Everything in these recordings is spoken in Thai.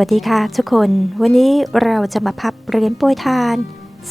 วัสดีค่ะทุกคน วันนี้เราจะมาพับเหรียญโปรยทาน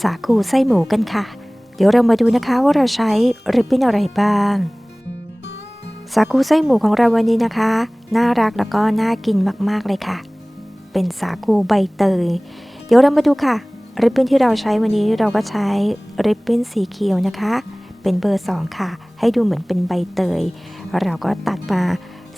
สาคูไส้หมูกันค่ะ เดี๋ยวเรามาดูนะคะว่าเราใช้ริบบิ้นอะไรบ้าง สาคูไส้หมูของเราวันนี้นะคะ น่ารักแล้วก็น่ากินมากๆเลยค่ะ เป็นสาคูใบเตย เดี๋ยวเรามาดูค่ะริบบิ้นที่เราใช้วันนี้เราก็ใช้ริบบิ้นสีเขียวนะคะ เป็นเบอร์ 2 ค่ะ ให้ดูเหมือนเป็นใบเตย เราก็ตัดมา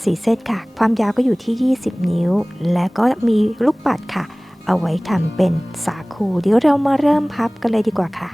สีเส้นค่ะ ความยาวก็อยู่ที่ 20 นิ้ว และก็มีลูกปัดค่ะ เอาไว้ทำเป็นสาคูเดี๋ยวเรามาเริ่มพับกันเลยดีกว่าค่ะ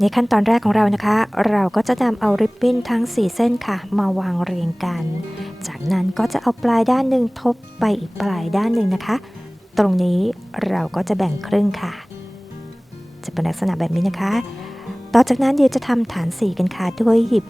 ในขั้นตอนแรกของเรานะคะ เราก็จะนำเอาริบบิ้นทั้ง 4 เส้นค่ะ มาวางเรียงกัน จากนั้นก็จะเอาปลายด้านหนึ่งทบไปอีกปลายด้านหนึ่งนะคะ ตรงนี้เราก็จะแบ่งครึ่งค่ะ จะเป็นลักษณะแบบนี้นะคะ ต่อจากนั้นเดี๋ยวจะทำฐานสีกันค่ะด้วยหยิบ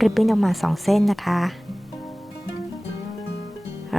ริบบิ้นออกมา 2 เส้นนะคะ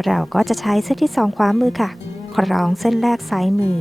เราก็จะใช้เส้นที่2ขวามือค่ะคล้องเส้นแรกซ้ายมือ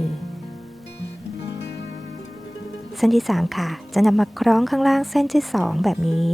เส้นที่ 3 ค่ะ จะนำมาคล้องข้างล่างเส้นที่ 2 แบบนี้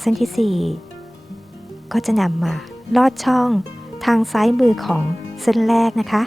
เส้นที่ 4 ก็จะนำมาลอดช่องทางซ้ายมือของเส้นแรกนะคะ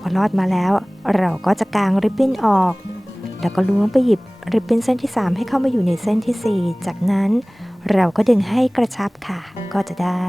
พอลอดมาแล้ว เราก็จะกางริบบิ้นออก แล้วก็ล้วงไปหยิบริบบิ้นเส้นที่ 3 ให้เข้ามาอยู่ในเส้นที่ 4 จากนั้น เราก็ดึงให้กระชับค่ะ ก็จะได้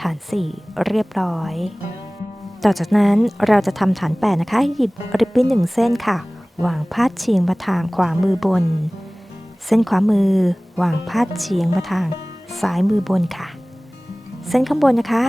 ฐาน 4 เรียบร้อย ต่อจากนั้นเราจะทำฐาน 8 นะคะ หยิบริบบิ้นหนึ่งเส้นค่ะ วางพาดเฉียงมาทางขวามือบน เส้นขวามือ วางพาดเฉียงมาทางซ้ายมือบนค่ะ เส้นข้างบนนะคะ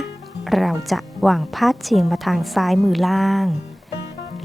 เราจะวางพาดเฉียงมาทางซ้ายมือล่าง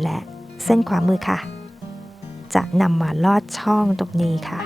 และเส้นขวามือค่ะ จะนำมาลอดช่องตรงนี้ค่ะ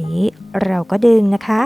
นี้เราก็ดึงนะคะ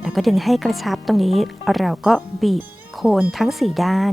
แล้วก็ดึงให้กระชับตรงนี้เราก็บีบโคนทั้ง 4 ด้าน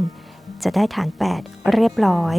จะได้ฐาน 8 เรียบร้อย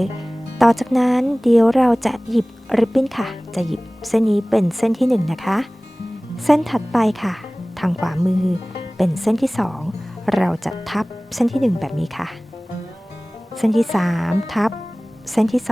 ต่อจากนั้นเดี๋ยวเราจะหยิบริบบิ้นค่ะ จะหยิบเส้นนี้เป็นเส้นที่ 1 นะคะ เส้นถัดไปค่ะ ทางขวามือเป็นเส้นที่ 2 เราจะทับเส้นที่ 1 แบบนี้ค่ะ เส้นที่ 3 ทับ เส้นที่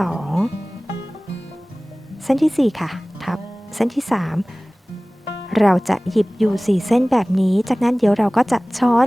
2 เส้นที่ 4 ค่ะ ทับเส้นที่ 3 เราจะหยิบอยู่ 4 เส้นแบบนี้ จากนั้นเดี๋ยวเราก็จะช้อน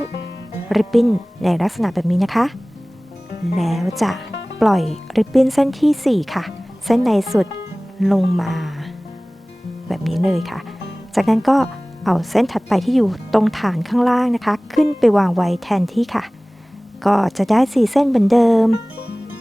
ริบบิ้นในลักษณะแบบนี้นะคะ แล้วจะปล่อยริบบิ้นเส้นที่ 4 ค่ะ เส้นในสุดลงมา แบบนี้เลยค่ะ จากนั้นก็เอาเส้นถัดไปที่อยู่ตรงฐานข้างล่างนะคะ ขึ้นไปวางไว้แทนที่ค่ะ ก็จะได้ 4 เส้นเหมือนเดิม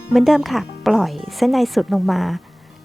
เหมือนเดิมค่ะ ปล่อยเส้นในสุดลงมา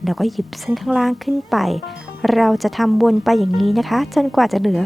แล้วก็หยิบเส้นข้างล่างขึ้นไป เราจะทำวนไปอย่างนี้นะคะ จนกว่าจะเหลือ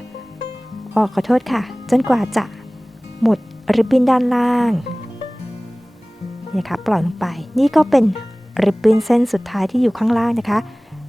ออกขอโทษค่ะ จนกว่าจะหมดริบบิ้นด้านล่างนี่ค่ะปล่อยลงไป นี่ก็เป็นริบบิ้นเส้นสุดท้ายที่อยู่ข้างล่างนะคะ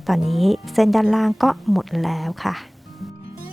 ตอนนี้เส้นด้านล่างก็หมดแล้วค่ะ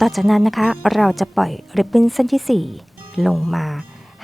ต่อจากนั้นนะคะเราจะปล่อยริบบิ้นเส้นที่ 4 ลงมา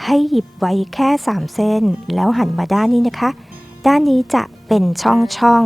ให้หยิบไว้แค่ 3 เส้น แล้วหันมาด้านนี้นะคะ ด้านนี้จะเป็นช่องช่อง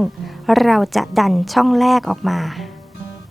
เราจะดันช่องแรกออกมา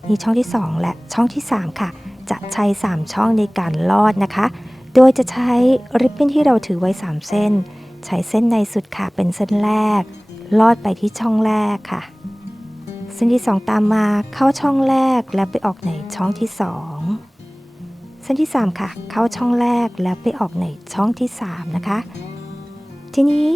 นี่ช่องที่ 2 และช่องที่ 3 ค่ะ จะใช้ 3 ช่องในการลอดนะคะ โดยจะใช้ริบบิ้นที่เราถือไว้ 3 เส้น ใช้เส้นในสุดค่ะเป็นเส้นแรก ลอดไปที่ช่องแรกค่ะ เส้นที่ 2 ตามมาเข้าช่องแรกแล้วไปออกในช่องที่ 2 เส้นที่ 3 ค่ะ เข้าช่องแรกแล้วไปออกในช่องที่ 3 นะคะ ทีนี้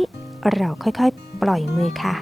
เราค่อยๆ ปล่อยมือค่ะ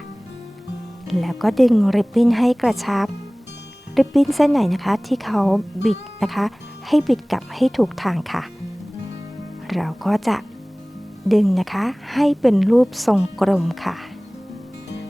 แล้วก็ดึงริบบิ้นให้กระชับ ริบบิ้นเส้นไหนนะคะที่เขาบิดนะคะ ให้บิดกลับให้ถูกทางค่ะ เราก็จะดึงนะคะให้เป็นรูปทรงกลมค่ะ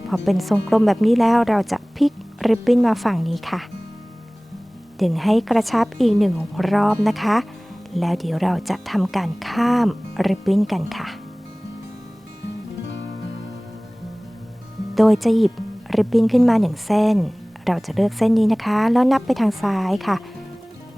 พอเป็นทรงกลมแบบนี้แล้วเราจะพลิกริบบิ้นมาฝั่งนี้ค่ะ ดึงให้กระชับอีกหนึ่งรอบนะคะ แล้วเดี๋ยวเราจะทำการข้ามริบบิ้นกันค่ะ โดยจะหยิบ ริบบิ้นขึ้นมาหนึ่งเส้น เราจะเลือกเส้นนี้นะคะ แล้วนับไปทางซ้ายค่ะ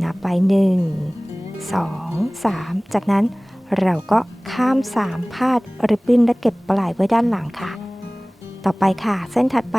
นับไป1 2 3จากนั้นเราก็ข้าม3พาดริบบิ้นและเก็บปลายไว้ด้านหลังค่ะ ต่อไปค่ะ เส้นถัดไป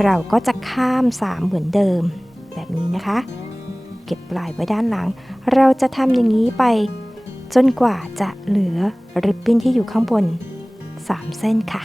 เราก็จะข้าม3เหมือนเดิม แบบนี้นะคะ เก็บปลายไว้ด้านหลัง เราจะทำอย่างนี้ไป จนกว่าจะเหลือริบบิ้นที่อยู่ข้างบน 3 เส้นค่ะ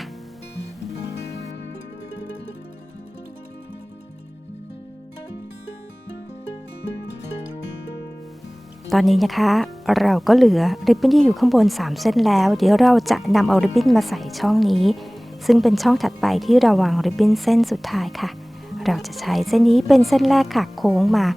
ตอนนี้นะคะ เราก็เหลือริบบิ้นที่อยู่ข้างบน 3 เส้นแล้ว เดี๋ยวเราจะนำเอาริบบิ้นมาใส่ช่องนี้ ซึ่งเป็นช่องถัดไปที่เราวางริบบิ้นเส้นสุดท้ายค่ะ เราจะใช้เส้นนี้เป็นเส้นแรกค่ะโค้งมา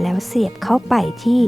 แล้วเสียบเข้าไปที่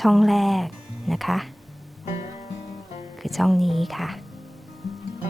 ช่องแรกนะคะ คือช่องนี้ค่ะ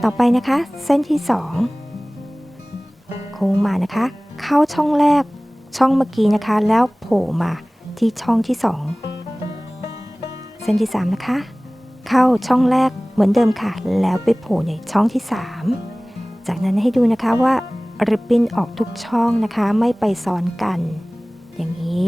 ต่อไปนะคะ เส้นที่ 2 โค้งมานะคะ เข้าช่องแรกช่องเมื่อกี้นะคะ แล้วโผล่มาที่ช่องที่ 2 ส้นที่ 3 นะคะ เข้าช่องแรกเหมือนเดิมค่ะ แล้วไปโผล่ในช่องที่ 3 จากนั้นให้ดูนะคะว่าริบบิ้นออกทุกช่องนะคะ ไม่ไปซ้อนกัน อย่างนี้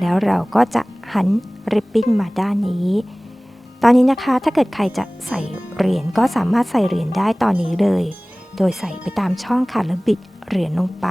แล้วเราก็จะหันริบบิ้นมาด้านนี้ ตอนนี้นะคะถ้าเกิดใครจะใส่เหรียญก็สามารถใส่เหรียญได้ตอนนี้เลย โดยใส่ไปตามช่องค่ะแล้วบิดเหรียญลงไป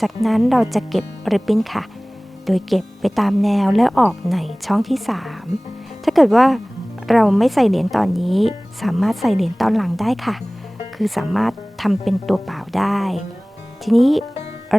จากนั้นเราจะเก็บริบบิ้นค่ะ โดยเก็บไปตามแนวและออกในช่องที่ 3 ถ้าเกิดว่าเราไม่ใส่เหรียญตอนนี้ สามารถใส่เหรียญตอนหลังได้ค่ะ คือสามารถทำเป็นตัวเปล่าได้ ทีนี้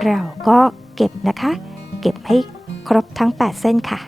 เราก็เก็บนะคะ เก็บให้ครบทั้ง 8 เส้นค่ะ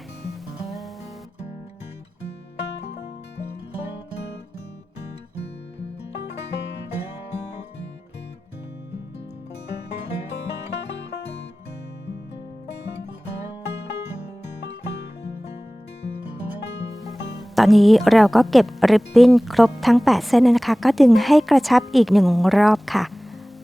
ตอนนี้เราก็เก็บริบบิ้นครบทั้ง 8 เส้นนะคะ ก็ดึงให้กระชับอีกหนึ่งรอบค่ะ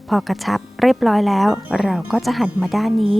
พอกระชับเรียบร้อยแล้ว เราก็จะหันมาด้านนี้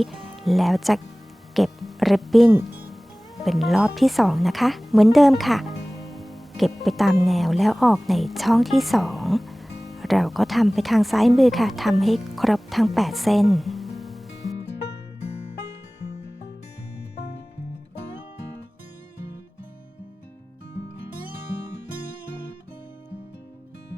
แล้วจะเก็บริบบิ้นเป็นรอบที่ 2 นะคะ เหมือนเดิมค่ะ เก็บไปตามแนวแล้วออกในช่องที่ 2 เราก็ทำไปทางซ้ายมือค่ะทำให้ครบทั้ง 8 เส้น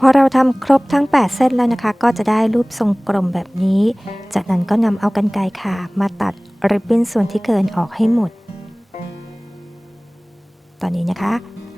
พอเราทำครบทั้ง 8 เส้นแล้วนะคะ ก็จะได้รูปทรงกลมแบบนี้ จากนั้นก็นำเอากันไกรค่ะ มาตัดริบบิ้นส่วนที่เกินออกให้หมด ตอนนี้นะคะ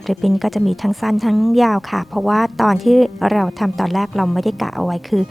ริบบิ้นก็จะมีทั้งสั้นทั้งยาวค่ะ เพราะว่าตอนที่เราทำตอนแรกเราไม่ได้กะเอาไว้คือ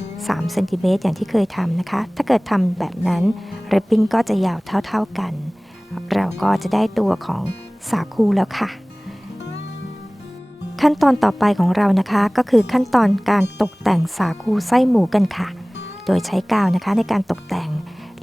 3เซนติเมตรอย่างที่เคยทำนะคะ ถ้าเกิดทำแบบนั้นริบบิ้นก็จะยาวเท่า ๆกัน เราก็จะได้ตัวของสาคูแล้วค่ะ ขั้นตอนต่อไปของเรานะคะก็คือขั้นตอนการตกแต่งสาคูไส้หมูกันค่ะ โดยใช้กาวนะคะในการตกแต่ง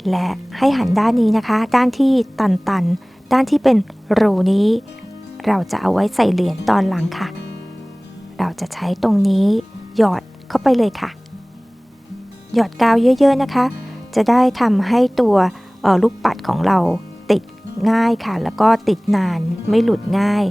และให้หันด้านนี้นะคะ ด้านที่ตันตันๆด้านที่เป็นรูนี้ เราจะเอาไว้ใส่เหรียญตอนหลังค่ะ เราจะใช้ตรงนี้หยอดเข้าไปเลยค่ะ หยอดกาวเยอะๆนะคะ จะได้ทำให้ตัวออลูกปัดของเราติดง่ายค่ะ แล้วก็ติดนานไม่หลุดง่าย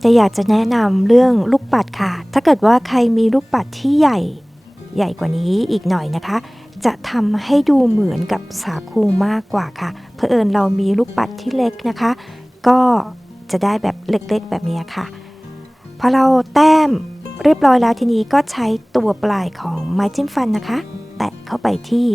แต่อยากจะแนะนำเรื่องลูกปัดค่ะ ถ้าเกิดว่าใครมีลูกปัดที่ใหญ่ใหญ่กว่านี้อีกหน่อยนะคะ จะทำให้ดูเหมือนกับสาคูมากกว่าค่ะ เพอเอิญเรามีลูกปัดที่เล็กนะคะ ก็จะได้แบบเล็กๆแบบนี้ค่ะพอเราแต้มเรียบร้อยแล้วทีนี้ก็ใช้ตัวปลายของไม้จิ้มฟันนะคะ แตะเข้าไปที่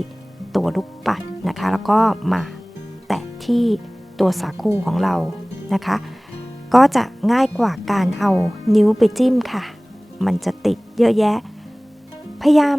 ตัวลูกปัดนะคะ แล้วก็มาแตะที่ตัวสาคูของเรานะคะ ก็จะง่ายกว่าการเอานิ้วไปจิ้มค่ะ มันจะติดเยอะแยะ พยายาม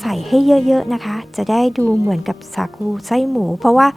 ใส่ให้เยอะๆนะคะ จะได้ดูเหมือนกับสาคูไส้หมู เพราะว่า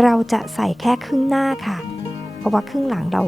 เราจะใส่แค่ครึ่งหน้าค่ะ เพราะว่าครึ่งหลังเรา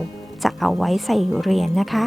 จะเอาไว้ใส่เหรียญนะคะ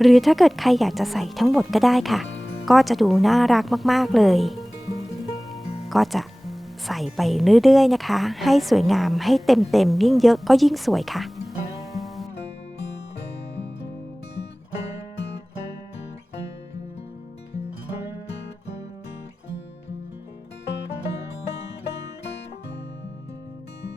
หรือถ้าเกิดใครอยากจะใส่ทั้งหมดก็ได้ค่ะ ก็จะดูน่ารักมากๆเลย ก็จะใส่ไปเรื่อยๆนะคะ ให้สวยงามให้เต็มๆยิ่งเยอะก็ยิ่งสวยค่ะ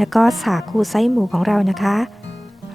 แล้วก็สาคูไส้หมูของเรานะคะ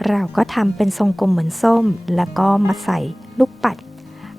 เราก็ทำเป็นทรงกลมเหมือนส้ม แล้วก็มาใส่ลูกปัด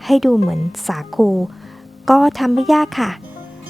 ให้ดูเหมือนสาคู ก็ทำไม่ยากค่ะ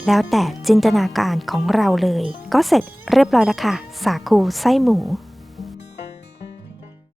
แล้วแต่จินตนาการของเราเลย ก็เสร็จเรียบร้อยแล้วค่ะ สาคูไส้หมู